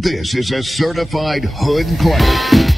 This is a certified hood claim.